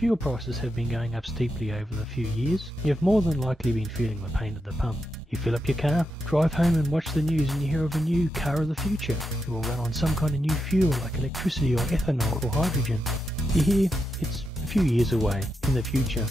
fuel prices have been going up steeply over the few years, you have more than likely been feeling the pain at the pump. You fill up your car, drive home and watch the news and you hear of a new car of the future. It will run on some kind of new fuel like electricity or ethanol or hydrogen. You hear it's a few years away, in the future.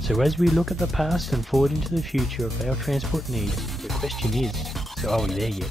So as we look at the past and forward into the future of our transport needs, the question is, so are we there yet?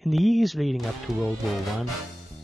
In the years leading up to World War I,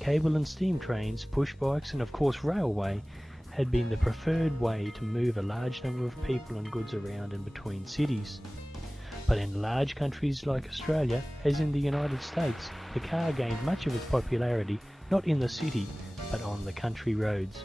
cable and steam trains, push bikes and of course railway had been the preferred way to move a large number of people and goods around and between cities. But in large countries like Australia, as in the United States, the car gained much of its popularity not in the city, but on the country roads.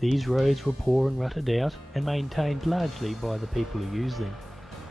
These roads were poor and rutted out and maintained largely by the people who used them.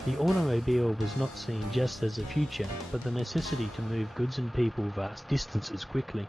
The automobile was not seen just as a future, but the necessity to move goods and people vast distances quickly.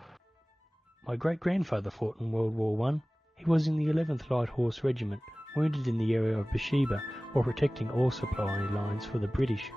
My great-grandfather fought in World War One. He was in the 11th Light Horse Regiment, wounded in the area of Beersheba, while protecting oil supply lines for the British.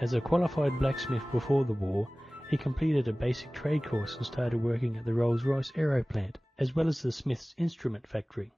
As a qualified blacksmith before the war, he completed a basic trade course and started working at the Rolls-Royce Aero plant, as well as the Smiths Instrument Factory.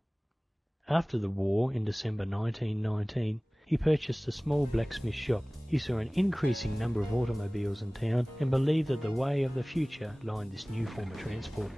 After the war, in December 1919, he purchased a small blacksmith shop. He saw an increasing number of automobiles in town and believed that the way of the future in this new form of transport.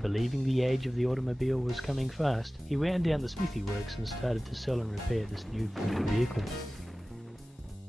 Believing the age of the automobile was coming fast, he wound down the smithy works and started to sell and repair this new form of vehicle.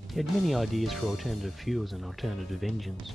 He had many ideas for alternative fuels and alternative engines.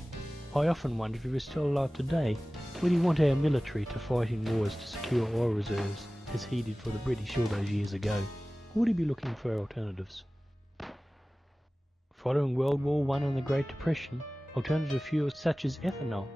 I often wonder if he was still alive today, would he want our military to fight in wars to secure oil reserves as he did for the British all those years ago? Would he be looking for alternatives? Following World War I and the Great Depression, alternative fuels such as ethanol,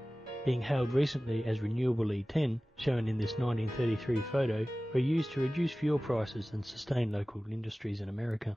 being hailed recently as renewable E10, shown in this 1933 photo, were used to reduce fuel prices and sustain local industries in America.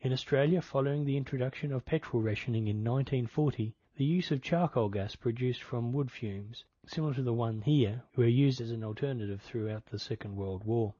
In Australia, following the introduction of petrol rationing in 1940, the use of charcoal gas produced from wood fumes, similar to the one here, were used as an alternative throughout the Second World War.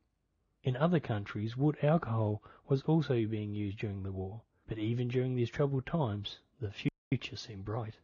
In other countries, wood alcohol was also being used during the war, but even during these troubled times, the future seemed bright.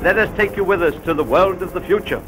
Let us take you with us to the world of the future.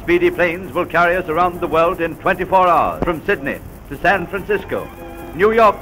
Speedy planes will carry us around the world in 24 hours, from Sydney to San Francisco, New York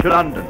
to London.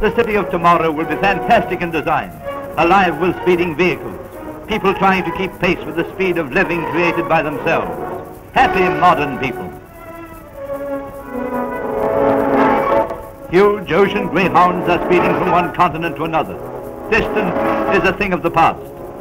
The city of tomorrow will be fantastic in design, alive with speeding vehicles, people trying to keep pace with the speed of living created by themselves. Happy modern people. Huge ocean greyhounds are speeding from one continent to another. Distance is a thing of the past.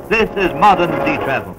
This is modern sea travel.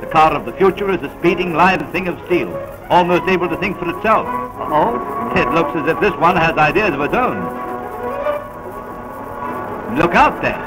The car of the future is a speeding live thing of steel, almost able to think for itself. oh It looks as if this one has ideas of its own. Look out there.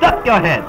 Duck your head.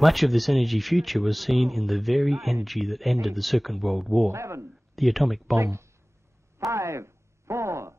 Much of this energy future was seen in the very energy that ended the Second World War, the atomic bomb. Five, four,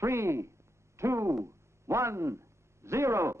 three, two, one, zero.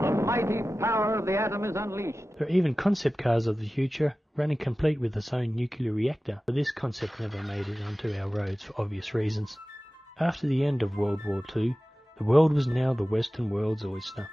The mighty power of the atom is unleashed. There are even concept cars of the future running complete with its own nuclear reactor, but this concept never made it onto our roads for obvious reasons. After the end of World War II, the world was now the Western world's oyster.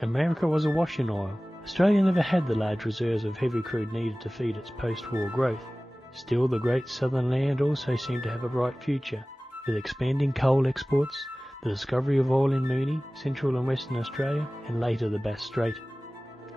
America was awash in oil. Australia never had the large reserves of heavy crude needed to feed its post-war growth. Still, the great southern land also seemed to have a bright future, with expanding coal exports, the discovery of oil in Moonie, Central and Western Australia, and later the Bass Strait.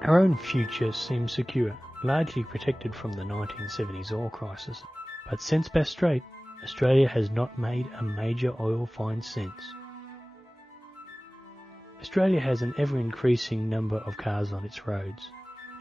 Our own future seemed secure, largely protected from the 1970s oil crisis. But since Bass Strait, Australia has not made a major oil find since. Australia has an ever increasing number of cars on its roads.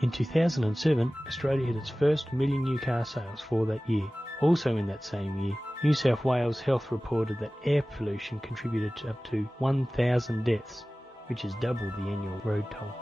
In 2007, Australia hit its first million new car sales for that year. Also in that same year, New South Wales Health reported that air pollution contributed to up to 1,000 deaths, which is double the annual road toll.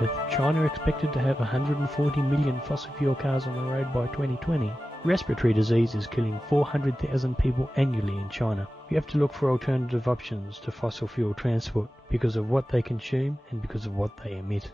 With China expected to have 140 million fossil fuel cars on the road by 2020, respiratory disease is killing 400,000 people annually in China. We have to look for alternative options to fossil fuel transport because of what they consume and because of what they emit.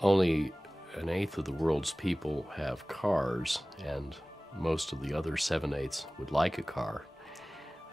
Only an eighth of the world's people have cars, and most of the other seven eighths would like a car.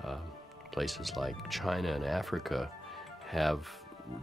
Um, places like China and Africa have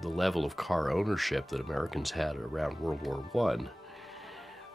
the level of car ownership that Americans had around World War One.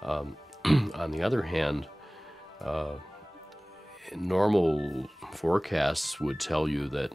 Um, on the other hand, uh, normal forecasts would tell you that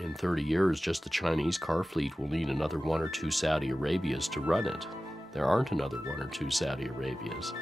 in 30 years, just the Chinese car fleet will need another one or two Saudi Arabias to run it. There aren't another one or two Saudi Arabias.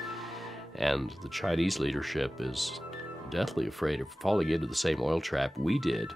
And the Chinese leadership is deathly afraid of falling into the same oil trap we did.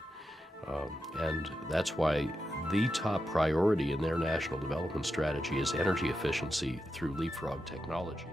Um, and that's why the top priority in their national development strategy is energy efficiency through leapfrog technology.